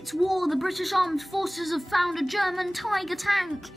It's war. The British Armed Forces have found a German Tiger tank.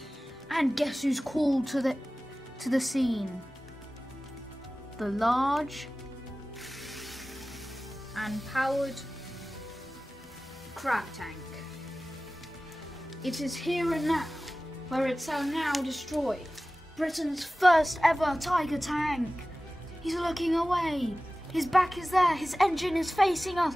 And guess who's called to the to the scene? The large and powered crab tank. It is here and now, where it's now destroyed. Britain's first ever Tiger tank. He's looking away. His back is there. His engine is facing us.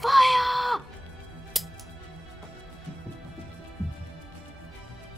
Fire!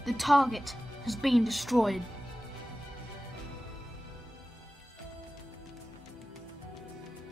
The target has been destroyed.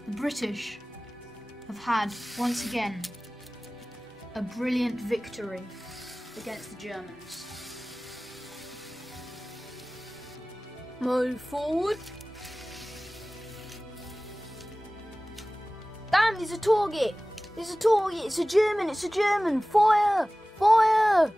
The British have had, once again, a brilliant victory against the Germans. Move forward. Damn, there's a target. There's a target. It's a German. It's a German. Fire! Fire!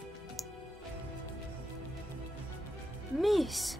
Miss.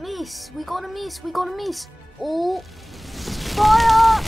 Miss. We got a miss. We got a miss. Oh. Fire!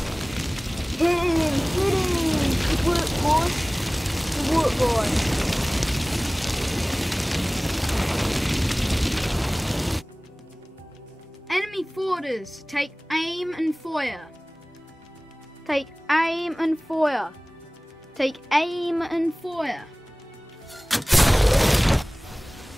Hit him. Hit him. Good work, boys. Good work, boys. Enemy forwarders, take aim and fire. Take aim and fire. Take aim and fire.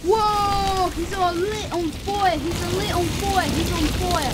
Whoa! He's a lit on fire. He's a lit on fire. He's on fire.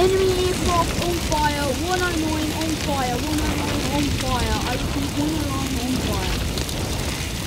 Enemy aircraft on fire. 109 on fire. 109 on fire. I repeat, 109 on fire.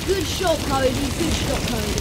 Good shot, Cody. Good shot, Cody.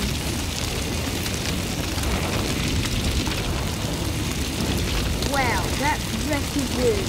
Wow, that wreck is.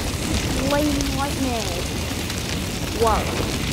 Flaming like mad. Whoa.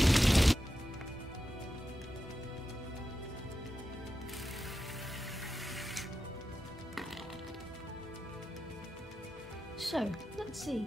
So, let's see.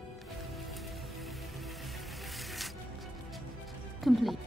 Complete.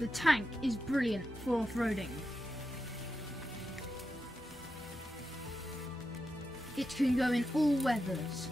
The tank is brilliant for off-roading. It can go in all weathers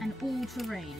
and all terrain.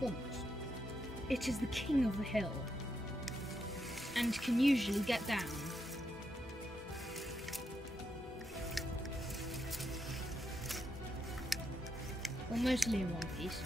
Almost. It is the king of the hill and can usually get down. Or mostly in one piece.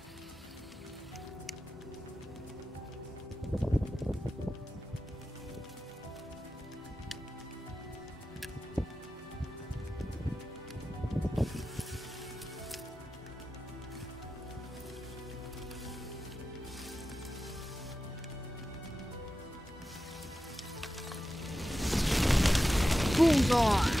Bullseye!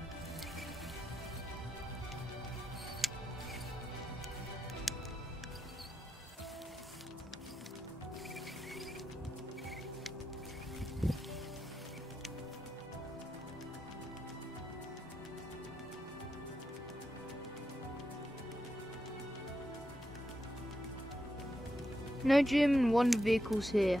No German one vehicles here.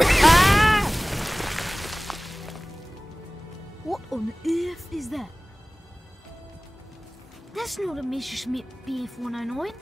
ah! What on earth is that? That's not a Messerschmitt Bf-109.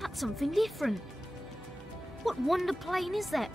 That's something different. What wonder plane is that?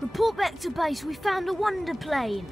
Report back to base, we found a wonder plane.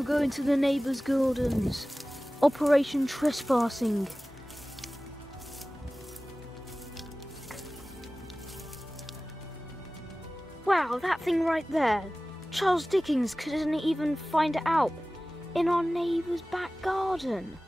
Go, into the neighbour's gardens. Operation Trespassing. Wow, that thing right there. Charles Dickens couldn't even find it out. In our neighbour's back garden.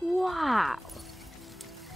Wow.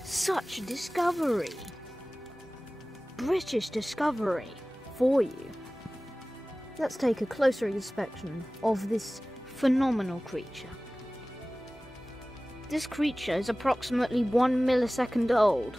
Such a discovery. British discovery for you. Let's take a closer inspection of this phenomenal creature. This creature is approximately one millisecond old.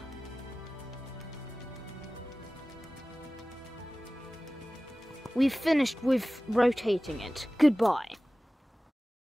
We've finished with rotating it. Goodbye.